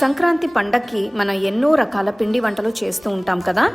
సంక్రాంతి పండక్కి మనం ఎన్నో రకాల పిండి వంటలు చేస్తూ ఉంటాం కదా?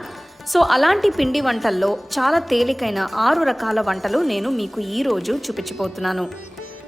సో అలాంటి పిండి వంటల్లో చాలా తేలికైన ఆరు రకాల వంటలు నేను మీకు ఈరోజు చూపించబోతున్నాను.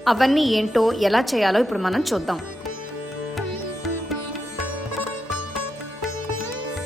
అవన్నీ ఏంటో ఎలా చేయాలో ఇప్పుడు మనం చూద్దాం.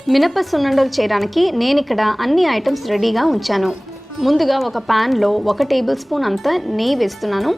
మినప సున్నుండలు చేయడానికి నేను ఇక్కడ అన్ని ఐటమ్స్ రెడీగా ఉంచాను. ముందుగా ఒక ప్యాన్లో ఒక టేబుల్ స్పూన్ అంతా నెయ్యి వేస్తున్నాను.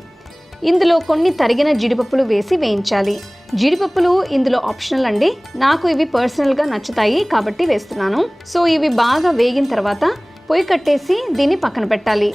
ఇందులో కొన్ని తరిగిన జీడిపప్పులు వేసి వేయించాలి. జీడిపప్పులు ఇందులో ఆప్షనల్ అండి. నాకు ఇవి పర్సనల్గా నచ్చుతాయి కాబట్టి వేస్తున్నాను. సో ఇవి బాగా వేగిన తర్వాత పొయ్యి కట్టేసి దీన్ని పక్కన పెట్టాలి.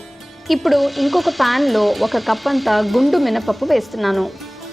ఇప్పుడు ఇంకొక ప్యాన్లో ఒక కప్ అంత గుండు మినపప్పు వేస్తున్నాను.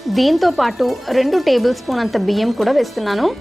దీంతో పాటు రెండు టేబుల్ స్పూన్ అంత బియ్యం కూడా వేస్తున్నాను.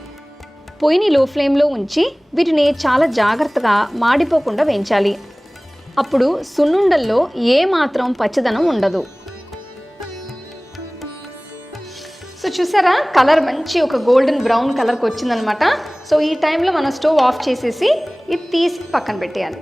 పొయ్యిని లో ఫ్లేమ్లో ఉంచి వీటిని చాలా జాగ్రత్తగా మాడిపోకుండా వేయించాలి. అప్పుడు సున్నుండల్లో ఏ మాత్రం పచ్చదనం ఉండదు. సో చూసారా? కలర్ మంచి ఒక గోల్డెన్ బ్రౌన్ కలర్కి వచ్చిందనమాట. సో ఈ టైంలో మనం స్టవ్ ఆఫ్ చేసేసి ఇది తీసి పక్కన పెట్టేయాలి.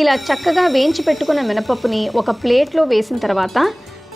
ఇలా చక్కగా వేయించి పెట్టుకున్న మినపప్పుని ఒక ప్లేట్లో వేసిన తర్వాత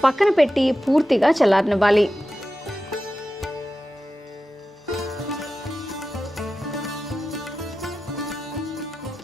పక్కన పెట్టి పూర్తిగా చల్లారనివ్వాలి.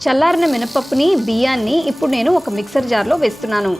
చల్లారిన మినపప్పుని బియ్యాన్ని ఇప్పుడు నేను ఒక మిక్సర్ జార్లో వేస్తున్నాను.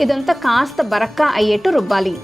ఇదంతా కాస్త బరక్క అయ్యేట్టు రుబ్బాలి.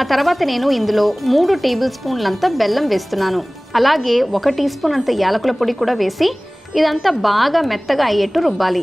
ఆ తర్వాత నేను ఇందులో మూడు టేబుల్ స్పూన్లంత బెల్లం వేస్తున్నాను. అలాగే ఒక టీ స్పూన్ అంత యాలకుల పొడి కూడా వేసి ఇదంతా బాగా మెత్తగా అయ్యేట్టు రుబ్బాలి.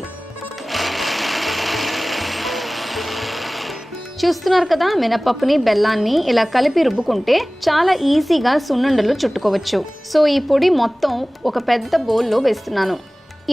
చూస్తున్నారు కదా మినపప్పుని బెల్లాన్ని ఇలా కలిపి రుబ్బుకుంటే చాలా ఈజీగా సున్నుండలు చుట్టుకోవచ్చు. సో ఈ పొడి మొత్తం ఒక పెద్ద బౌల్లో వేస్తున్నాను.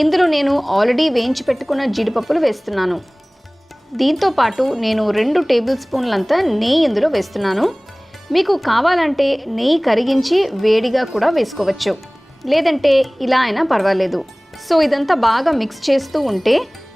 ఇందులో నేను ఆల్రెడీ వేయించి పెట్టుకున్న జీడిపప్పులు వేస్తున్నాను. దీంతో పాటు నేను రెండు టేబుల్ స్పూన్లంతా నెయ్యి ఇందులో వేస్తున్నాను. మీకు కావాలంటే నెయ్యి కరిగించి వేడిగా కూడా వేసుకోవచ్చు. లేదంటే ఇలా అయినా పర్వాలేదు. సో ఇదంతా బాగా మిక్స్ చేస్తూ ఉంటే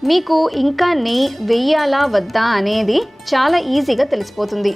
మీకు ఇంకా నెయ్యి వెయ్యాలా వద్దా అనేది చాలా ఈజీగా తెలిసిపోతుంది.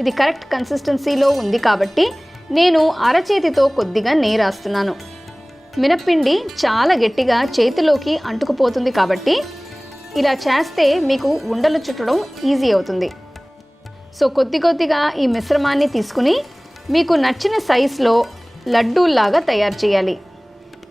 ఇది కరెక్ట్ కన్సిస్టెన్సీలో ఉంది కాబట్టి నేను అరచేతితో కొద్దిగా నెయ్యి రాస్తున్నాను. మినప్పిండి చాలా గట్టిగా చేతిలోకి అంటుకుపోతుంది కాబట్టి ఇలా చేస్తే మీకు ఉండలు చుట్టడం ఈజీ అవుతుంది. సో కొద్ది కొద్దిగా ఈ మిశ్రమాన్ని తీసుకుని మీకు నచ్చిన సైజులో లడ్డూల్లాగా తయారు చేయాలి.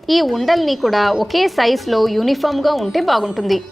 ఈ ఉండల్ని కూడా ఒకే సైజులో యూనిఫామ్గా ఉంటే బాగుంటుంది.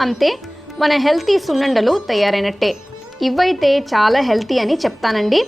అంతే మన హెల్తీ సున్నుండలు తయారైనట్టే. ఇవైతే చాలా హెల్తీ అని చెప్తానండి.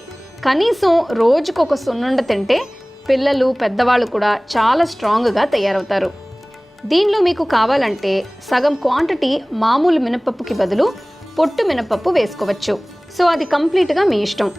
కనీసం రోజుకొక సున్నుండ తింటే పిల్లలు పెద్దవాళ్ళు కూడా చాలా స్ట్రాంగ్గా తయారవుతారు. దీనిలో మీకు కావాలంటే సగం క్వాంటిటీ మామూలు మినపప్పుకి బదులు పొట్టు మినపప్పు వేసుకోవచ్చు. సో అది కంప్లీట్గా మీ ఇష్టం.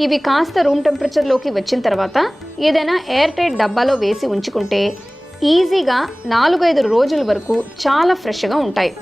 ఇవి కాస్త రూమ్ టెంపరేచర్లోకి వచ్చిన తర్వాత ఏదైనా ఎయిర్ టైట్ డబ్బాలో వేసి ఉంచుకుంటే ఈజీగా నాలుగైదు రోజుల వరకు చాలా ఫ్రెష్గా ఉంటాయి.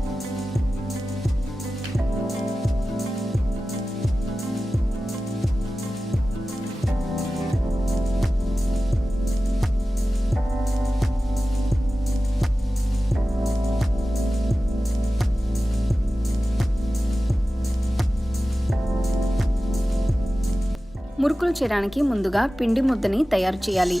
మురుకులు చేయడానికి ముందుగా పిండి ముద్దని తయారు చేయాలి.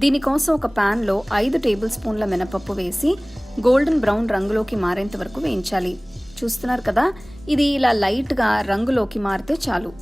దీనికోసం ఒక ప్యాన్లో ఐదు టేబుల్ స్పూన్ల మినపప్పు వేసి గోల్డెన్ బ్రౌన్ రంగులోకి మారేంత వరకు వేయించాలి. చూస్తున్నారు కదా? ఇది ఇలా లైట్గా రంగులోకి మారితే చాలు.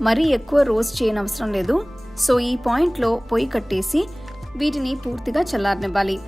మరీ ఎక్కువ రోస్ట్ చేయనవసరం లేదు. సో ఈ పాయింట్లో పొయ్యి కట్టేసి వీటిని పూర్తిగా చల్లారనివ్వాలి.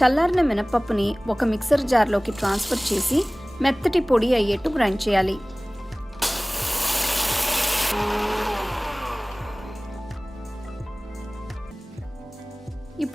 చల్లారిన మినపప్పుని ఒక మిక్సర్ జార్లోకి ట్రాన్స్ఫర్ చేసి మెత్తటి పొడి అయ్యేట్టు గ్రైండ్ చేయాలి.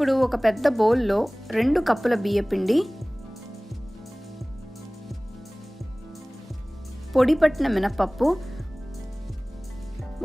ఇప్పుడు ఒక పెద్ద బౌల్లో రెండు కప్పుల బియ్యపిండి పొడి పట్టిన మినపప్పు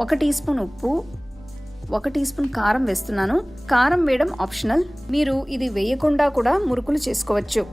ఒక టీ స్పూన్ ఉప్పు ఒక టీ స్పూన్ కారం వేస్తున్నాను. కారం వేయడం ఆప్షనల్. మీరు ఇది వేయకుండా కూడా మురుకులు చేసుకోవచ్చు.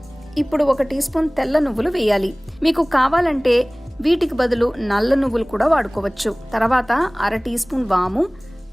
ఇప్పుడు ఒక టీ స్పూన్ తెల్ల నువ్వులు వేయాలి. మీకు కావాలంటే వీటికి బదులు నల్ల నువ్వులు కూడా వాడుకోవచ్చు. తర్వాత అర టీ స్పూన్ వాము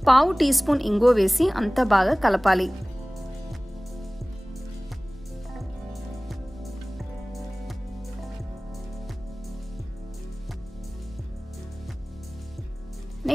పావు టీ స్పూన్ ఇంగువ వేసి అంతా బాగా కలపాలి.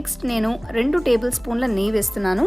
నెక్స్ట్ నేను రెండు టేబుల్ స్పూన్ల నెయ్యి వేస్తున్నాను.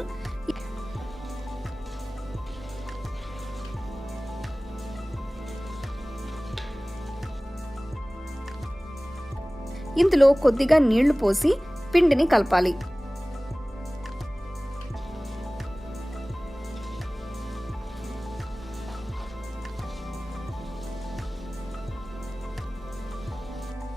ఇందులో కొద్దిగా నీళ్ళు పోసి పిండిని కలపాలి.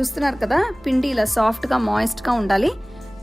చూస్తున్నారు కదా పిండి ఇలా సాఫ్ట్గా మాయిస్ట్గా ఉండాలి.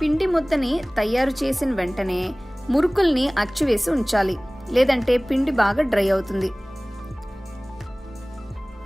పిండి ముద్దని తయారు చేసిన వెంటనే మురుకుల్ని అచ్చు వేసి ఉంచాలి. లేదంటే పిండి బాగా డ్రై అవుతుంది.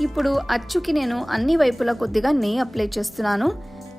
ఇప్పుడు అచ్చుకి నేను అన్ని వైపులా కొద్దిగా నెయ్యి అప్లై చేస్తున్నాను.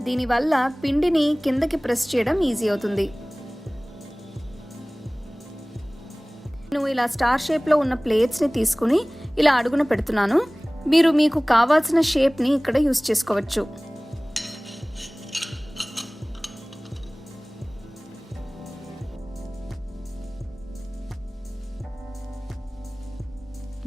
దీనివల్ల పిండిని కిందకి ప్రెస్ చేయడం ఈజీ అవుతుంది. నేను ఇలా స్టార్ షేప్లో ఉన్న ప్లేట్స్ని తీసుకుని ఇలా అడుగున పెడుతున్నాను. మీరు మీకు కావాల్సిన షేప్ని ఇక్కడ యూస్ చేసుకోవచ్చు.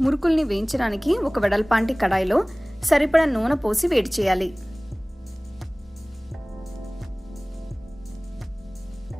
మురుకుల్ని వేయించడానికి ఒక వెడల్పాంటి కడాయిలో సరిపడా నూనె పోసి వేడి చేయాలి.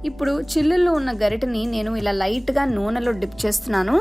ఇప్పుడు చిల్లుల్లో ఉన్న గరిటని నేను ఇలా లైట్గా నూనెలో డిప్ చేస్తున్నాను.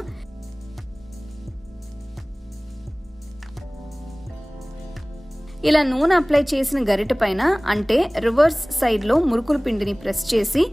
ఇలా నూనె అప్లై చేసిన గరిట పైన అంటే రివర్స్ సైడ్లో మురుకుల పిండిని ప్రెస్ చేసి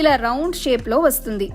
ఇలా రౌండ్ షేప్లో వస్తుంది.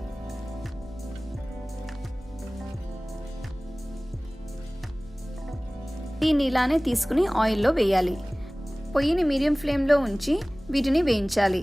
దీన్ని ఇలానే తీసుకుని ఆయిల్లో వేయాలి. పొయ్యిని మీడియం ఫ్లేమ్లో ఉంచి వీటిని వేయించాలి.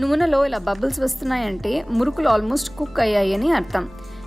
నూనెలో ఇలా బబుల్స్ వస్తున్నాయంటే మురుకులు ఆల్మోస్ట్ కుక్ అయ్యాయని అర్థం.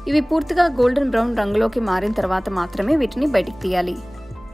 ఇవి పూర్తిగా గోల్డెన్ బ్రౌన్ రంగులోకి మారిన తర్వాత మాత్రమే వీటిని బయటికి తీయాలి.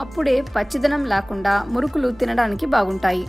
అప్పుడే పచ్చిదనం లేకుండా మురుకులు తినడానికి బాగుంటాయి.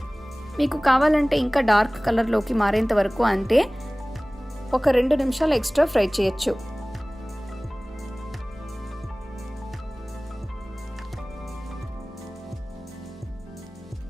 మీకు కావాలంటే ఇంకా డార్క్ కలర్లోకి మారేంత వరకు అంటే ఒక రెండు నిమిషాలు ఎక్స్ట్రా ఫ్రై చేయొచ్చు.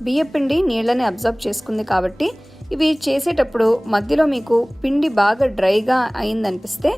బియ్యపిండి నీళ్ళని అబ్జర్వ్ చేసుకుంది కాబట్టి ఇవి చేసేటప్పుడు మధ్యలో మీకు పిండి బాగా డ్రైగా అయిందనిపిస్తే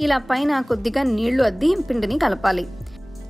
ఇలా పైన కొద్దిగా నీళ్ళు అద్ది పిండిని కలపాలి.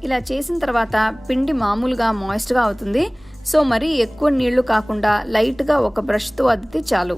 ఇలా చేసిన తర్వాత పిండి మామూలుగా మాయిస్ట్గా అవుతుంది. సో మరీ ఎక్కువ నీళ్ళు కాకుండా లైట్గా ఒక బ్రష్తో అద్దితే చాలు.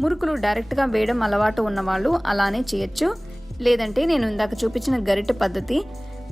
మురుకులు డైరెక్ట్గా వేయడం అలవాటు ఉన్నవాళ్ళు అలానే చేయొచ్చు. లేదంటే నేను ఇందాక చూపించిన గరిటె పద్ధతి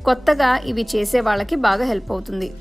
కొత్తగా ఇవి చేసే వాళ్ళకి బాగా హెల్ప్ అవుతుంది.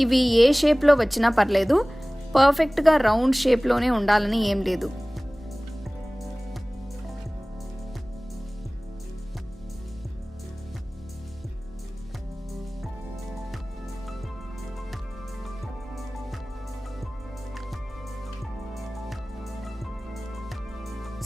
ఇవి ఏ షేప్లో వచ్చినా పర్లేదు. పర్ఫెక్ట్గా రౌండ్ షేప్లోనే ఉండాలని ఏం లేదు.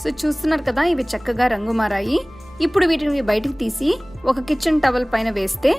సో చూస్తున్నారు కదా ఇవి చక్కగా రంగు మారాయి. ఇప్పుడు వీటిని బయటికి తీసి ఒక కిచెన్ టవల్ పైన వేస్తే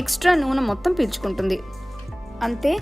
ఎక్స్ట్రా నూనె మొత్తం పీల్చుకుంటుంది. అంతే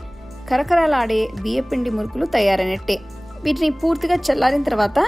కరకరలాడే బియ్యపిండి మురుకులు తయారైనట్టే. వీటిని పూర్తిగా చల్లారిన తర్వాత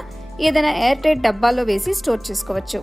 ఏదైనా ఎయిర్ టైట్ డబ్బాల్లో వేసి స్టోర్ చేసుకోవచ్చు.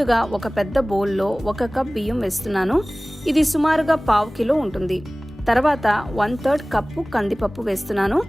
ముందుగా ఒక పెద్ద బౌల్లో ఒక కప్ బియ్యం వేస్తున్నాను. ఇది సుమారుగా పావు కిలో ఉంటుంది. తర్వాత వన్ థర్డ్ కప్పు కందిపప్పు వేస్తున్నాను.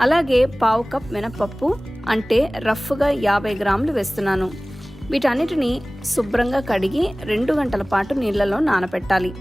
అలాగే పావు కప్ మినపప్పు అంటే రఫ్గా యాభై గ్రాములు వేస్తున్నాను. వీటన్నిటిని శుభ్రంగా కడిగి రెండు గంటల పాటు నీళ్ళలో నానబెట్టాలి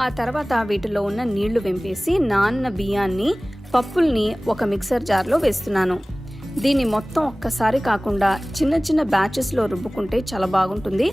ఆ తర్వాత వీటిలో ఉన్న నీళ్ళు వెంపేసి నాన్న బియ్యాన్ని పప్పుల్ని ఒక మిక్సర్ జార్లో వేస్తున్నాను. దీన్ని మొత్తం ఒక్కసారి కాకుండా చిన్న చిన్న బ్యాచెస్లో రుబ్బుకుంటే చాలా బాగుంటుంది.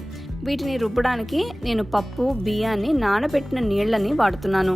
వీటిని రుబ్బడానికి నేను పప్పు బియ్యాన్ని నానబెట్టిన నీళ్ళని వాడుతున్నాను.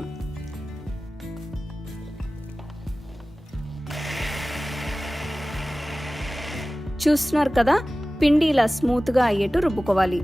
చూస్తున్నారు కదా పిండి ఇలా స్మూత్గా అయ్యేట్టు రుబ్బుకోవాలి.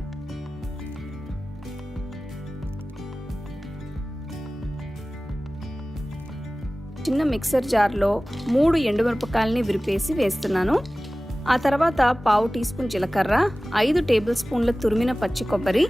చిన్న మిక్సర్ జార్లో మూడు ఎండుమిరపకాయలని విరిపేసి వేస్తున్నాను. ఆ తర్వాత పావు టీ స్పూన్ జీలకర్ర ఐదు టేబుల్ స్పూన్ల తురిమిన పచ్చి కొబ్బరి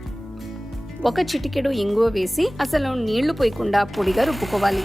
ఒక చిటికెడు ఇంగువ వేసి అసలు నీళ్ళు పోయకుండా పొడిగా రుబ్బుకోవాలి.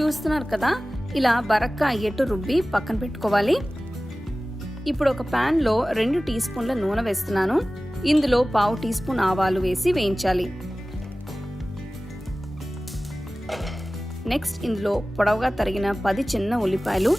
చూస్తున్నారు కదా ఇలా బరక్క అయ్యేట్టు రుబ్బి పక్కన పెట్టుకోవాలి. ఇప్పుడు ఒక ప్యాన్లో రెండు టీ స్పూన్ల నూనె వేస్తున్నాను. ఇందులో పావు టీ స్పూన్ ఆవాలు వేసి వేయించాలి. నెక్స్ట్ ఇందులో పొడవుగా తరిగిన పది చిన్న ఉల్లిపాయలు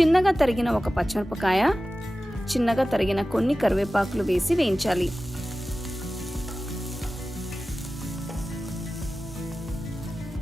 చిన్నగా తరిగిన ఒక పచ్చిమిరపకాయ చిన్నగా తరిగిన కొన్ని కరివేపాకులు వేసి వేయించాలి.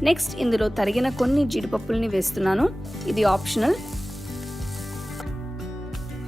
నెక్స్ట్ ఇందులో తరిగిన కొన్ని జీడిపప్పుల్ని వేస్తున్నాను. ఇది ఆప్షనల్.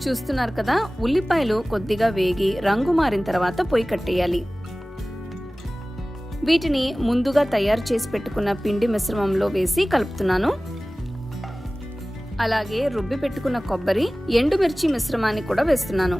చూస్తున్నారు కదా ఉల్లిపాయలు కొద్దిగా వేగి రంగు మారిన తర్వాత పొయ్యి కట్టేయాలి. వీటిని ముందుగా తయారు చేసి పెట్టుకున్న పిండి మిశ్రమంలో వేసి కలుపుతున్నాను. అలాగే రుబ్బి పెట్టుకున్న కొబ్బరి ఎండుమిర్చి మిశ్రమాన్ని కూడా వేస్తున్నాను.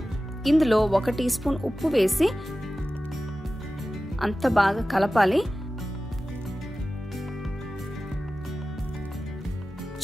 ఇందులో ఒక టీ స్పూన్ ఉప్పు వేసి అంత బాగా కలపాలి.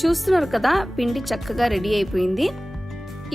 చూస్తున్నారు కదా పిండి చక్కగా రెడీ అయిపోయింది.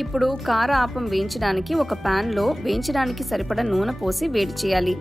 ఇప్పుడు కార ఆపం వేయించడానికి ఒక ప్యాన్లో వేయించడానికి సరిపడా నూనె పోసి వేడి చేయాలి.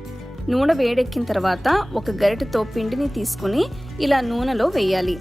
నూనె వేడెక్కిన తర్వాత ఒక గరిటెతో పిండిని తీసుకుని ఇలా నూనెలో వేయాలి.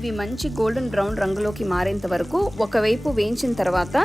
ఇవి మంచి గోల్డెన్ బ్రౌన్ రంగులోకి మారేంత వరకు ఒకవైపు వేయించిన తర్వాత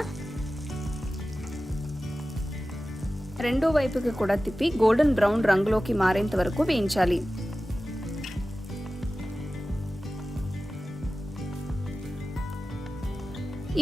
రెండో వైపుకి కూడా తిప్పి గోల్డెన్ బ్రౌన్ రంగులోకి మారేంత వరకు వేయించాలి.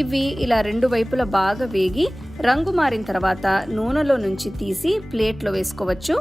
ఇవి ఇలా రెండు వైపులా బాగా వేగి రంగు మారిన తర్వాత నూనెలో నుంచి తీసి ప్లేట్లో వేసుకోవచ్చు.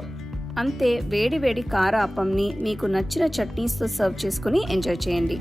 అంతే వేడి వేడి కార అప్పంని మీకు నచ్చిన చట్నీస్తో సర్వ్ చేసుకుని ఎంజాయ్ చేయండి.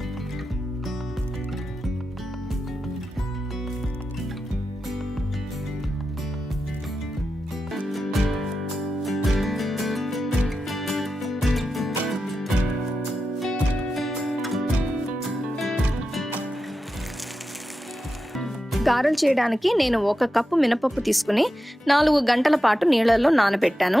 గారెలు చేయడానికి నేను ఒక కప్పు మినపప్పు తీసుకుని నాలుగు గంటల పాటు నీళ్ళల్లో నానబెట్టాను.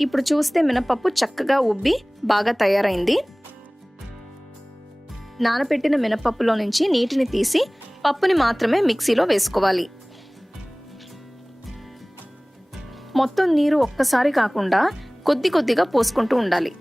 ఇప్పుడు చూస్తే మినపప్పు చక్కగా ఉబ్బి బాగా తయారైంది. నానబెట్టిన మినపప్పులో నుంచి నీటిని తీసి పప్పుని మాత్రమే మిక్సీలో వేసుకోవాలి. మొత్తం నీరు ఒక్కసారి కాకుండా కొద్ది కొద్దిగా పోసుకుంటూ ఉండాలి.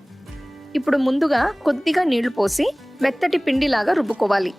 ఇప్పుడు ముందుగా కొద్దిగా నీళ్ళు పోసి మెత్తటి పిండిలాగా రుబ్బుకోవాలి.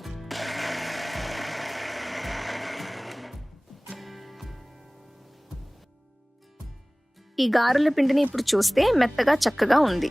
ఈ గారెల పిండిని ఇప్పుడు చూస్తే మెత్తగా చక్కగా ఉంది.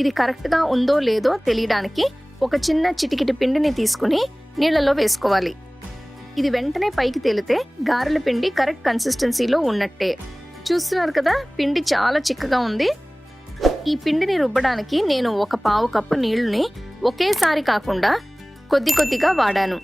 ఇది కరెక్ట్గా ఉందో లేదో తెలియడానికి ఒక చిన్న చిటికిటి పిండిని తీసుకుని నీళ్ళలో వేసుకోవాలి. ఇది వెంటనే పైకి తేలితే గారెల పిండి కరెక్ట్ కన్సిస్టెన్సీలో ఉన్నట్టే. చూస్తున్నారు కదా పిండి చాలా చిక్కగా ఉంది. ఈ పిండిని రుబ్బడానికి నేను ఒక పావు కప్పు నీళ్ళని ఒకేసారి కాకుండా కొద్ది కొద్దిగా వాడాను.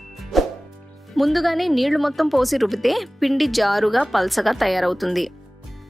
ముందుగానే నీళ్ళు మొత్తం పోసి రుబ్బితే పిండి జారుగా పల్సగా తయారవుతుంది.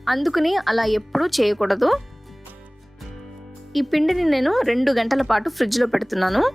అందుకని అలా ఎప్పుడూ చేయకూడదు. ఈ పిండిని నేను రెండు గంటల పాటు ఫ్రిడ్జ్లో పెడుతున్నాను.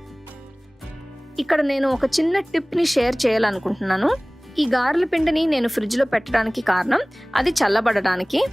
ఇక్కడ నేను ఒక చిన్న టిప్ని షేర్ చేయాలనుకుంటున్నాను. ఈ గారెల పిండిని నేను ఫ్రిడ్జ్లో పెట్టడానికి కారణం అది చల్లబడడానికి.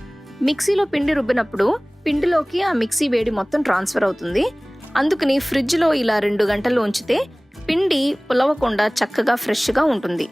మిక్సీలో పిండి రుబ్బినప్పుడు పిండిలోకి ఆ మిక్సీ వేడి మొత్తం ట్రాన్స్ఫర్ అవుతుంది. అందుకని ఫ్రిడ్జ్లో ఇలా రెండు గంటలు ఉంచితే పిండి పులవకుండా చక్కగా ఫ్రెష్గా ఉంటుంది.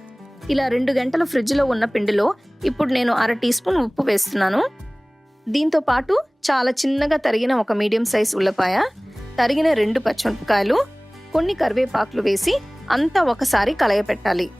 ఇలా రెండు గంటలు ఫ్రిడ్జ్లో ఉన్న పిండిలో ఇప్పుడు నేను అర టీ స్పూన్ ఉప్పు వేస్తున్నాను. దీంతో పాటు చాలా చిన్నగా తరిగిన ఒక మీడియం సైజ్ ఉల్లపాయ తరిగిన రెండు పచ్చిమిరపకాయలు కొన్ని కరివేపాకులు వేసి అంతా ఒకసారి కలయపెట్టాలి.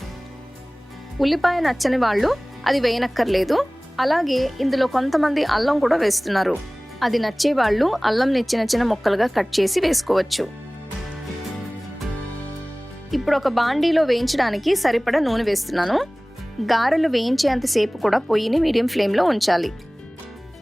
ఉల్లిపాయ నచ్చని వాళ్ళు అది వేయనక్కర్లేదు. అలాగే ఇందులో కొంతమంది అల్లం కూడా వేస్తున్నారు. అది నచ్చే వాళ్ళు అల్లంని చిన్న చిన్న ముక్కలుగా కట్ చేసి వేసుకోవచ్చు. ఇప్పుడు ఒక బాండీలో వేయించడానికి సరిపడా నూనె వేస్తున్నాను. గారెలు వేయించేంతసేపు కూడా పొయ్యిని మీడియం ఫ్లేమ్లో ఉంచాలి.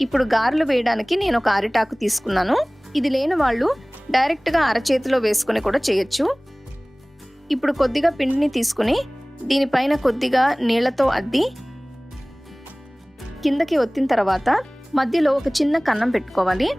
ఇప్పుడు గారెలు వేయడానికి నేను ఒక అరిటాకు తీసుకున్నాను. ఇది లేని వాళ్ళు డైరెక్ట్గా అరచేతిలో వేసుకుని కూడా చేయొచ్చు. ఇప్పుడు కొద్దిగా పిండిని తీసుకుని దీనిపైన కొద్దిగా నీళ్ళతో అద్ది. కిందకి ఒత్తిన తర్వాత మధ్యలో ఒక చిన్న కన్నం పెట్టుకోవాలి.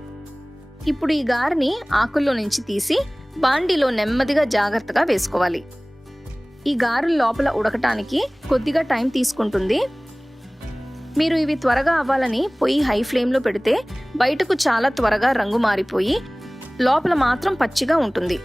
ఇప్పుడు ఈ గారిని ఆకుల్లో నుంచి తీసి బాండీలో నెమ్మదిగా జాగ్రత్తగా వేసుకోవాలి. ఈ గారెలు లోపల ఉడకటానికి కొద్దిగా టైం తీసుకుంటుంది. మీరు ఇవి త్వరగా అవ్వాలని పొయ్యి హై ఫ్లేమ్లో పెడితే బయటకు చాలా త్వరగా రంగు మారిపోయి లోపల మాత్రం పచ్చిగా ఉంటుంది.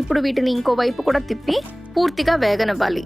ఇప్పుడు వీటిని ఇంకో వైపు కూడా తిప్పి పూర్తిగా వేగనివ్వాలి.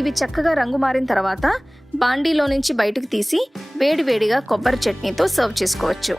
ఇవి చక్కగా రంగు మారిన తర్వాత బాండీలో నుంచి బయటకు తీసి వేడివేడిగా కొబ్బరి చట్నీతో సర్వ్ చేసుకోవచ్చు.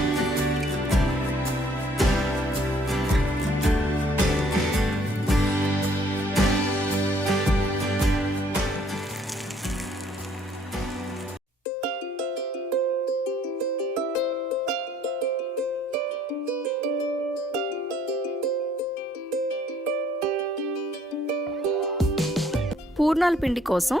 పూర్ణాల పిండి కోసం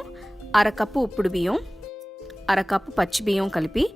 అరకప్పు ఉప్పుడు బియ్యం అరకప్పు పచ్చి బియ్యం కలిపి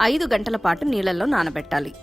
ఐదు గంటల పాటు నీళ్ళల్లో నానబెట్టాలి.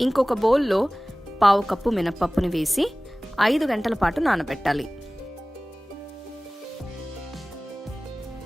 ఇంకొక బౌల్లో పావు కప్పు మినప్పప్పుని వేసి ఐదు గంటల పాటు నానబెట్టాలి.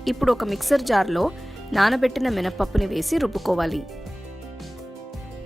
ఇప్పుడు ఒక మిక్సర్ జార్లో నానబెట్టిన మినప్పప్పుని వేసి రుబ్బుకోవాలి.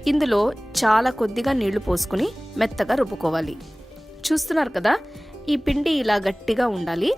ఇందులో చాలా కొద్దిగా నీళ్ళు పోసుకుని మెత్తగా రుబ్బుకోవాలి. చూస్తున్నారు కదా ఈ పిండి ఇలా గట్టిగా ఉండాలి.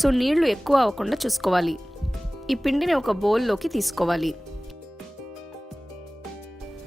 సో నీళ్ళు ఎక్కువ అవ్వకుండా చూసుకోవాలి. ఈ పిండిని ఒక బౌల్లోకి తీసుకోవాలి.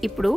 ఇప్పుడు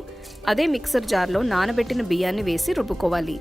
అదే మిక్సర్ జార్లో నానబెట్టిన బియ్యాన్ని వేసి రుబ్బుకోవాలి.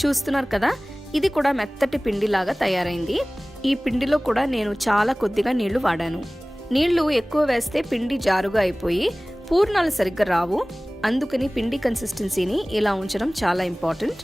చూస్తున్నారు కదా ఇది కూడా మెత్తటి పిండిలాగా తయారైంది. ఈ పిండిలో కూడా నేను చాలా కొద్దిగా నీళ్ళు వాడాను. నీళ్ళు ఎక్కువ వేస్తే పిండి జారుగా అయిపోయి పూర్ణాలు సరిగ్గా రావు. అందుకని పిండి కన్సిస్టెన్సీని ఇలా ఉంచడం చాలా ఇంపార్టెంట్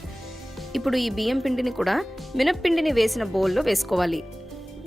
ఇప్పుడు ఈ బియ్యం పిండిని కూడా మినప్పిండిని వేసిన బౌల్లో వేసుకోవాలి.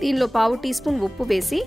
దీనిలో పావు టీ స్పూన్ ఉప్పు వేసి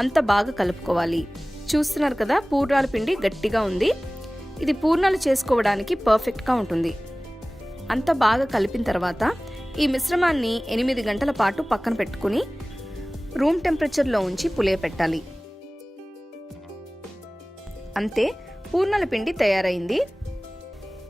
అంత బాగా కలుపుకోవాలి. చూస్తున్నారు కదా పూర్ణాల పిండి గట్టిగా ఉంది. ఇది పూర్ణాలు చేసుకోవడానికి పర్ఫెక్ట్గా ఉంటుంది. అంత బాగా కలిపిన తర్వాత ఈ మిశ్రమాన్ని ఎనిమిది గంటల పాటు పక్కన పెట్టుకుని రూమ్ టెంపరేచర్లో ఉంచి పులియపెట్టాలి అంతే పూర్ణాల పిండి తయారైంది.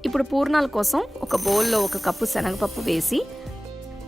ఇప్పుడు పూర్ణాల కోసం ఒక బౌల్లో ఒక కప్పు శనగపప్పు వేసి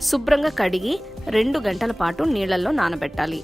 శుభ్రంగా కడిగి రెండు గంటల పాటు నీళ్ళల్లో నానబెట్టాలి.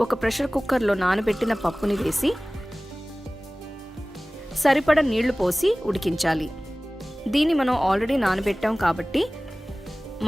ఒక ప్రెషర్ కుక్కర్లో నానబెట్టిన పప్పుని వేసి సరిపడ నీళ్ళు పోసి ఉడికించాలి. దీన్ని మనం ఆల్రెడీ నానబెట్టాం కాబట్టి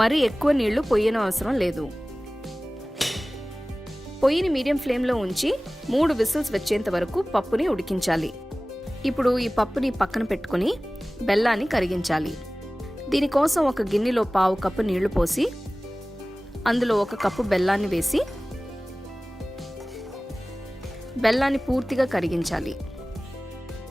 మరీ ఎక్కువ నీళ్ళు పొయ్యన అవసరం లేదు. పొయ్యిని మీడియం ఫ్లేమ్లో ఉంచి మూడు విసిల్స్ వచ్చేంత వరకు పప్పుని ఉడికించాలి. ఇప్పుడు ఈ పప్పుని పక్కన పెట్టుకుని బెల్లాన్ని కరిగించాలి. దీనికోసం ఒక గిన్నెలో పావు కప్పు నీళ్ళు పోసి అందులో ఒక కప్పు బెల్లాన్ని వేసి బెల్లాన్ని పూర్తిగా కరిగించాలి.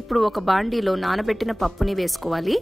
ఇప్పుడు ఒక బాండీలో నానబెట్టిన పప్పుని వేసుకోవాలి.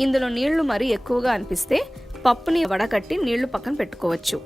ఇందులో నీళ్ళు మరీ ఎక్కువగా అనిపిస్తే పప్పుని వడకట్టి నీళ్ళు పక్కన పెట్టుకోవచ్చు.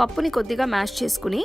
పప్పుని కొద్దిగా మ్యాష్ చేసుకుని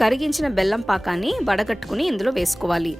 కరిగించిన బెల్లం పాకాన్ని వడగట్టుకుని ఇందులో వేసుకోవాలి.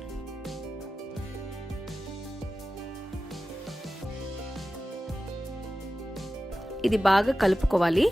ఇది బాగా కలుపుకోవాలి.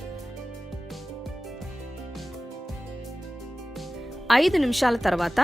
ఐదు నిమిషాల తర్వాత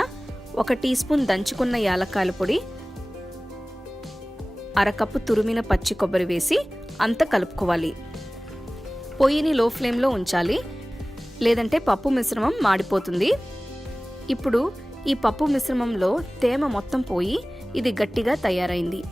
ఒక టీ స్పూన్ దంచుకున్న యాలక్కాయల పొడి అరకప్పు తురిమిన పచ్చి కొబ్బరి వేసి అంత కలుపుకోవాలి. పొయ్యిని లో ఫ్లేమ్లో ఉంచాలి. లేదంటే పప్పు మిశ్రమం మాడిపోతుంది. ఇప్పుడు ఈ పప్పు మిశ్రమంలో తేమ మొత్తం పోయి ఇది గట్టిగా తయారైంది.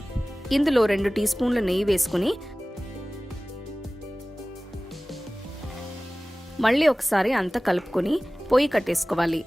ఇందులో రెండు టీ స్పూన్ల నెయ్యి వేసుకుని మళ్ళీ ఒకసారి అంతా కలుపుకొని పొయ్యి కట్టేసుకోవాలి.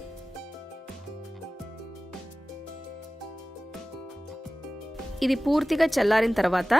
ఇది పూర్తిగా చల్లారిన తర్వాత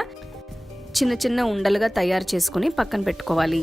చిన్న చిన్న ఉండలుగా తయారు చేసుకుని పక్కన పెట్టుకోవాలి.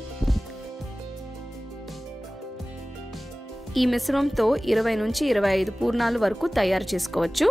ఈ మిశ్రమంతో ఇరవై నుంచి ఇరవై ఐదు పూర్ణాలు వరకు తయారు చేసుకోవచ్చు.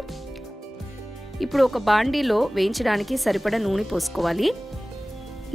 ఇప్పుడు ఒక బాండీలో వేయించడానికి సరిపడ నూనె పోసుకోవాలి.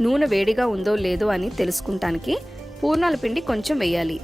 నూనె వేడిగా ఉందో లేదో అని తెలుసుకుంటానికి పూర్ణాల పిండి కొంచెం వేయాలి.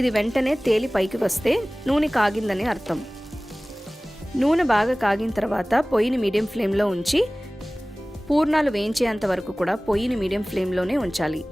ఇది వెంటనే తేలి పైకి వస్తే నూనె కాగిందని అర్థం. నూనె బాగా కాగిన తర్వాత పొయ్యిని మీడియం ఫ్లేమ్లో ఉంచి పూర్ణాలు వేయించేంత వరకు కూడా పొయ్యిని మీడియం ఫ్లేమ్లోనే ఉంచాలి.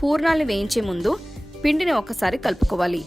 పూర్ణాలు వేయించే ముందు పిండిని ఒకసారి కలుపుకోవాలి.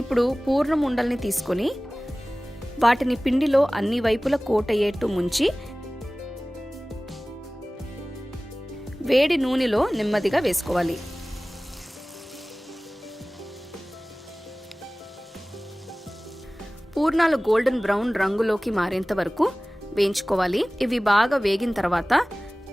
ఇప్పుడు పూర్ణం ఉండల్ని తీసుకొని వాటిని పిండిలో అన్ని వైపుల కోట్ అయ్యేట్టు ముంచి వేడి నూనెలో నెమ్మదిగా వేసుకోవాలి. పూర్ణాలు గోల్డెన్ బ్రౌన్ రంగులోకి మారేంత వరకు వేయించుకోవాలి. ఇవి బాగా వేగిన తర్వాత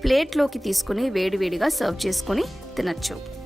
ప్లేట్లోకి తీసుకుని వేడివేడిగా సర్వ్ చేసుకుని తినచ్చు.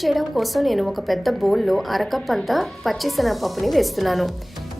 చేయడం కోసం నేను ఒక పెద్ద బౌల్లో అరకప్ అంతా పచ్చిసెనగపప్పుని వేస్తున్నాను.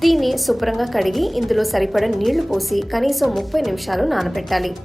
దీన్ని శుభ్రంగా కడిగి ఇందులో సరిపడ నీళ్ళు పోసి కనీసం ముప్పై నిమిషాలు నానబెట్టాలి.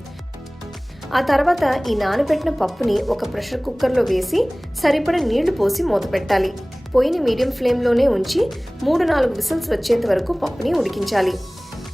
ఆ తర్వాత ఈ నానబెట్టిన పప్పుని ఒక ప్రెషర్ కుక్కర్లో వేసి సరిపడ నీళ్ళు పోసి మూత పెట్టాలి. పొయ్యిని మీడియం ఫ్లేమ్లోనే ఉంచి మూడు నాలుగు విసిల్స్ వచ్చేంత వరకు పప్పుని ఉడికించాలి.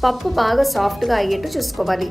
పప్పు బాగా సాఫ్ట్గా అయ్యేట్టు చూసుకోవాలి.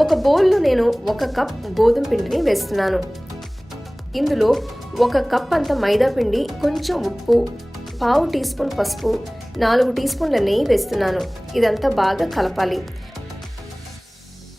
ఒక బౌల్లో నేను ఒక కప్ గోధుమ పిండిని వేస్తున్నాను. ఇందులో ఒక కప్ అంత మైదా పిండి కొంచెం ఉప్పు పావు టీ స్పూన్ పసుపు నాలుగు టీ స్పూన్ల నెయ్యి వేస్తున్నాను. ఇదంతా బాగా కలపాలి.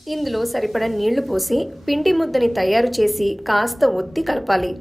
ఇందులో సరిపడ నీళ్ళు పోసి పిండి ముద్దని తయారు చేసి కాస్త ఒత్తి కలపాలి.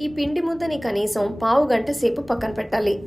ఈ పిండి ముద్దని కనీసం పావు గంట సేపు పక్కన పెట్టాలి.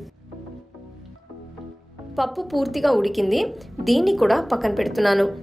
పప్పు పూర్తిగా ఉడికింది. దీన్ని కూడా పక్కన పెడుతున్నాను.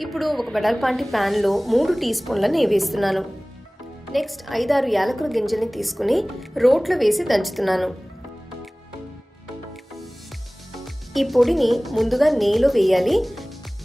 ఇప్పుడు ఒక వెడల్పాంటి ప్యాన్లో మూడు టీ స్పూన్ల నెయ్యి వేస్తున్నాను. నెక్స్ట్ ఐదారు యాలకుల గింజల్ని తీసుకుని రోట్లో వేసి దంచుతున్నాను. ఈ పొడిని ముందుగా నెయ్యిలో వేయాలి.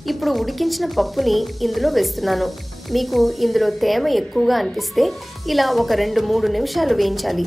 ఇప్పుడు ఉడికించిన పప్పుని ఇందులో వేస్తున్నాను. మీకు ఇందులో తేమ ఎక్కువగా అనిపిస్తే ఇలా ఒక రెండు మూడు నిమిషాలు వేయించాలి.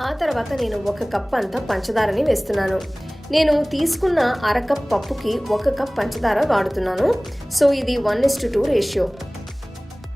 ఆ తర్వాత నేను ఒక కప్ అంతా పంచదారని వేస్తున్నాను. నేను తీసుకున్న అర కప్ పప్పుకి ఒక కప్ పంచదార వాడుతున్నాను. సో ఇది one is to two ratio.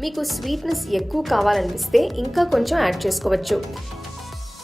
మీకు స్వీట్నెస్ ఎక్కువ కావాలనిపిస్తే ఇంకా కొంచెం యాడ్ చేసుకోవచ్చు.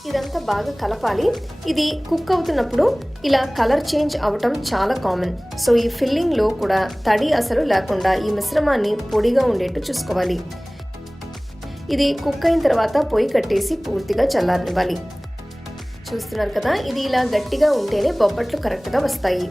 ఇదంతా బాగా కలపాలి. ఇది కుక్ అవుతున్నప్పుడు ఇలా కలర్ చేంజ్ అవటం చాలా కామన్ సో ఈ ఫిల్లింగ్లో కూడా తడి అసలు లేకుండా ఈ మిశ్రమాన్ని పొడిగా ఉండేట్టు చూసుకోవాలి. ఇది కుక్ అయిన తర్వాత పొయ్యి కట్టేసి పూర్తిగా చల్లారనివ్వాలి. చూస్తున్నారు కదా ఇది ఇలా గట్టిగా ఉంటేనే బొబ్బట్లు కరెక్ట్గా వస్తాయి.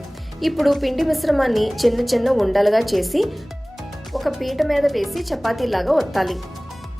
ఇప్పుడు పిండి మిశ్రమాన్ని చిన్న చిన్న ఉండలుగా చేసి ఒక పీట మీద వేసి చపాతీలాగా ఒత్తాలి.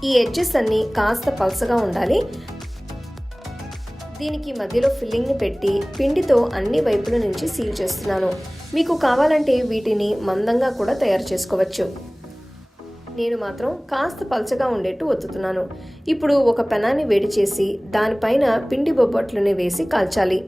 ఈ ఎడ్జెస్ అన్ని కాస్త పల్సగా ఉండాలి. దీనికి మధ్యలో ఫిల్లింగ్ని పెట్టి పిండితో అన్ని వైపుల నుంచి సీల్ చేస్తున్నాను. మీకు కావాలంటే వీటిని మందంగా కూడా తయారు చేసుకోవచ్చు. నేను మాత్రం కాస్త పల్చగా ఉండేట్టు ఒత్తుతున్నాను. ఇప్పుడు ఒక పెనాన్ని వేడి చేసి దానిపైన పిండి బొబ్బట్లని వేసి కాల్చాలి.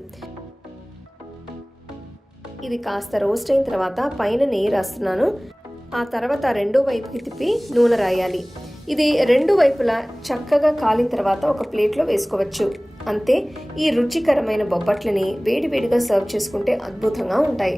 ఇది కాస్త రోస్ట్ అయిన తర్వాత పైన నెయ్యి రాస్తున్నాను. ఆ తర్వాత రెండో వైపుకి తిప్పి నూనె రాయాలి. ఇది రెండు వైపులా చక్కగా కాలిన తర్వాత ఒక ప్లేట్లో వేసుకోవచ్చు. అంతే ఈ రుచికరమైన బొబ్బట్లని వేడివేడిగా సర్వ్ చేసుకుంటే అద్భుతంగా ఉంటాయి.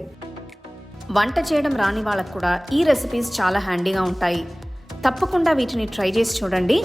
వంట చేయడం రాని వాళ్ళకు కూడా ఈ రెసిపీస్ చాలా హ్యాండీగా ఉంటాయి. తప్పకుండా వీటిని ట్రై చేసి చూడండి.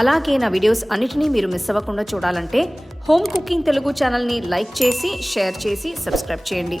అలాగే నా వీడియోస్ అన్నిటినీ మీరు మిస్ అవ్వకుండా చూడాలంటే హోమ్ కుకింగ్ తెలుగు ఛానల్ని లైక్ చేసి షేర్ చేసి సబ్స్క్రైబ్ చేయండి.